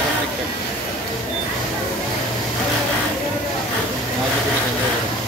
connected. Rajagiri Chandragiri.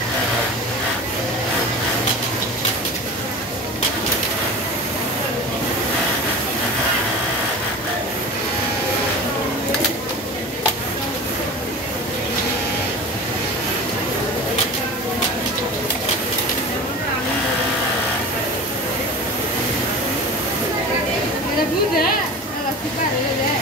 Ada bunda, ada kita ada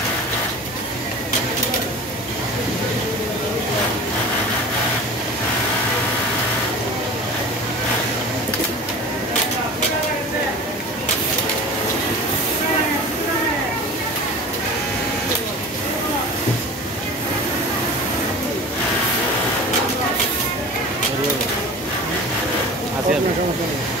Así es.